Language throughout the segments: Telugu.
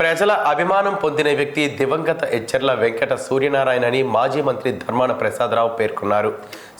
ప్రజల అభిమానం పొందిన వ్యక్తి దివంగత ఎచ్చర్ల వెంకట సూర్యనారాయణ అని మాజీ మంత్రి ధర్మాన ప్రసాదరావు పేర్కొన్నారు.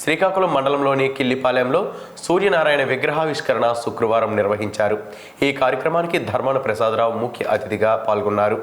శ్రీకాకుళం మండలంలోని కిల్లిపాలెంలో సూర్యనారాయణ విగ్రహావిష్కరణ శుక్రవారం నిర్వహించారు. ఈ కార్యక్రమానికి ధర్మాన ప్రసాదరావు ముఖ్య అతిథిగా పాల్గొన్నారు.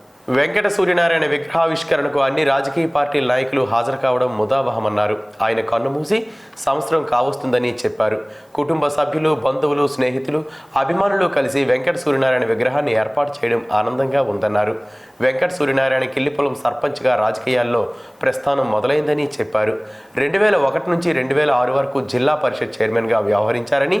వెంకట సూర్యనారాయణ విగ్రహావిష్కరణకు అన్ని రాజకీయ పార్టీ నాయకులు హాజరు కావడం ముదావహమన్నారు. ఆయన కన్నుమూసి సంవత్సరం కావస్తుందని చెప్పారు. కుటుంబ సభ్యులు బంధువులు స్నేహితులు అభిమానులు కలిసి వెంకట సూర్యనారాయణ విగ్రహాన్ని ఏర్పాటు చేయడం ఆనందంగా ఉందన్నారు. వెంకట సూర్యనారాయణ కిల్లిపొలం సర్పంచ్గా రాజకీయాల్లో ప్రస్థానం మొదలైందని చెప్పారు. రెండు వేల ఒకటి నుంచి రెండు వేల ఆరు వరకు జిల్లా పరిషత్ చైర్మన్గా వ్యవహరించారని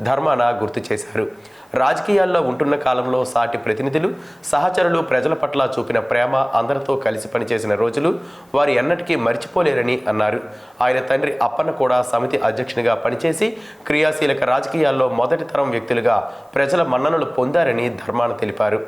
ధర్మాన గుర్తు చేశారు. రాజకీయాల్లో ఉంటున్న కాలంలో సాటి ప్రతినిధులు సహచరులు ప్రజల పట్ల చూపిన ప్రేమ అందరితో కలిసి పనిచేసిన రోజులు వారు ఎన్నటికీ మర్చిపోలేరని అన్నారు. ఆయన తండ్రి అప్పన్న కూడా సమితి అధ్యక్షునిగా పనిచేసి క్రియాశీలక రాజకీయాల్లో మొదటి తరం వ్యక్తులుగా ప్రజల మన్ననలు పొందారని ధర్మాన తెలిపారు.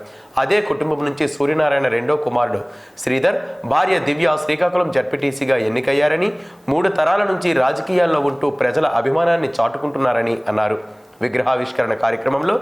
అదే కుటుంబం నుంచి సూర్యనారాయణ రెండో కుమారుడు శ్రీధర్ భార్య దివ్య శ్రీకాకుళం జడ్పీటీసీగా ఎన్నికయ్యారని మూడు తరాల నుంచి రాజకీయాల్లో ఉంటూ ప్రజల అభిమానాన్ని చాటుకుంటున్నారని అన్నారు. విగ్రహావిష్కరణ కార్యక్రమంలో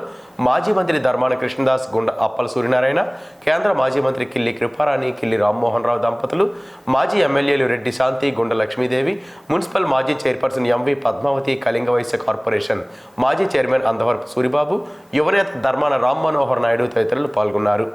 మాజీ మంత్రి ధర్మాన కృష్ణదాస్ గుండ అప్పల సూర్యనారాయణ కేంద్ర మాజీ మంత్రి కిల్లి కృపారాణి కిల్లి రామ్మోహన్ రావు దంపతులు మాజీ ఎమ్మెల్యేలు రెడ్డి శాంతి గుండ లక్ష్మీదేవి మున్సిపల్ మాజీ chairperson MV Padmavathi Kalinga Vysya corporation మాజీ చైర్మన్ అందవరపు సూరిబాబు యువనేత ధర్మాన రామ్ మనోహర్ నాయుడు తదితరులు పాల్గొన్నారు.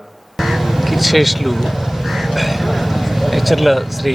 కీర్తిశేషులు హెచ్చర్ల శ్రీ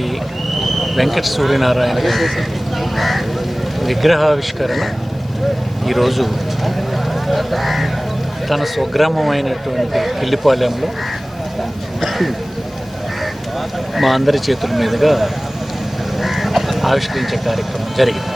వెంకట సూర్యనారాయణ విగ్రహావిష్కరణ ఈరోజు తన స్వగ్రామం అయినటువంటి కిల్లిపాలెంలో మా అందరి చేతుల మీదుగా ఆవిష్కరించే కార్యక్రమం జరిగింది.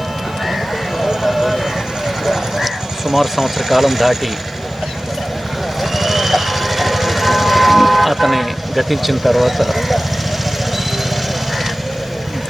సుమారు సంవత్సర కాలం దాటి అతని గతించిన తర్వాత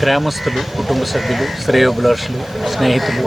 గ్రామస్తులు కుటుంబ సభ్యులు శ్రేయోభిలాషులు స్నేహితులు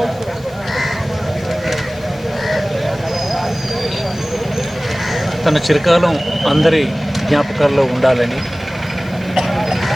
తన చిరకాలం అందరి జ్ఞాపకాల్లో ఉండాలని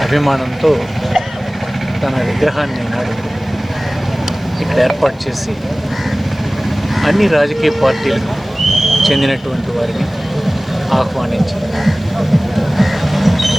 అభిమానంతో తన విగ్రహాన్ని నాడు ఇక్కడ ఏర్పాటు చేసి అన్ని రాజకీయ పార్టీలకు చెందినటువంటి వారిని ఆహ్వానించి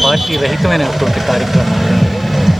పార్టీ రహితమైనటువంటి కార్యక్రమాన్ని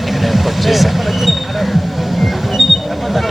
ఇక్కడ ఏర్పాటు చేశాం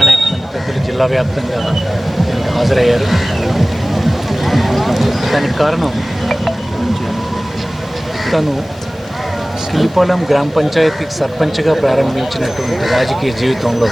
అనేక మంది పెద్దలు జిల్లా వ్యాప్తంగా హాజరయ్యారు. దానికి కారణం? తను కిలిపాలెం గ్రామ పంచాయతీకి సర్పంచ్గా ప్రారంభించినటువంటి రాజకీయ జీవితంలో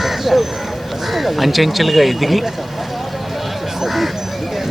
అంచెంచెలుగా ఎదిగి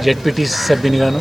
జడ్పీటీసీ సభ్యునిగాను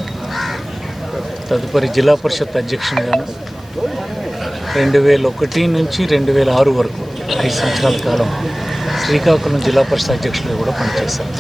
తదుపరి జిల్లా పరిషత్ అధ్యక్షునిగాను రెండు వేల ఒకటి నుంచి రెండు వేల ఆరు వరకు ఐదు సంవత్సరాల కాలం శ్రీకాకుళం జిల్లా పరిషత్ అధ్యక్షులుగా కూడా పనిచేశాను